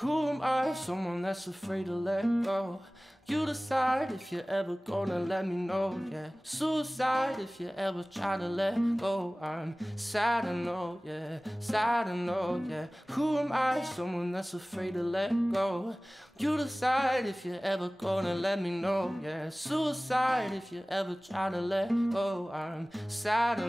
Who am I? Someone that's afraid to let go. You decide if you're ever gonna let me know, yeah. Suicide if you ever try to let go. I'm sad to know, yeah. Sad to know, yeah. Who am I? Someone that's afraid to let go. You decide if you're ever gonna let me know, yeah. Suicide if you ever try to let go. I'm sad to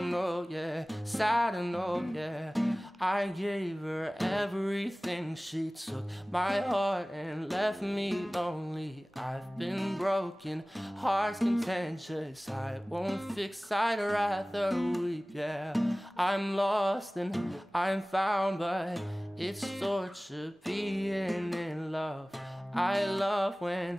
know, yeah. Sad to know, yeah. I gave her everything. She took my heart and left me lonely. I've been broken, heart's contentious. I won't fix, I'd rather weep, yeah. I'm lost and I'm found, but it's torture being in love. I love when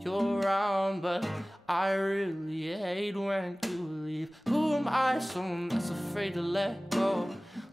you're around, but I really hate when you leave. Who am I? Someone that's afraid to let go.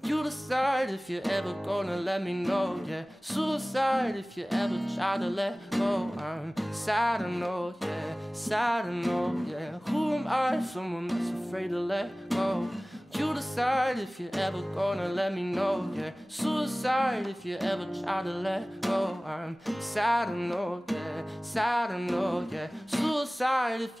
You decide if you're ever gonna let me know, yeah. Suicide if you ever try to let go. I'm sad I know, yeah. Sad I know, yeah. Who am I? Someone that's afraid to let go. You decide if you're ever gonna let me know, yeah. Suicide if you ever try to let go. I'm sad I know, yeah. Sad I know, yeah. Suicide if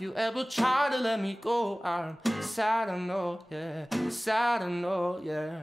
you ever try to let me go. I'm sad I know, yeah. Sad to know, yeah.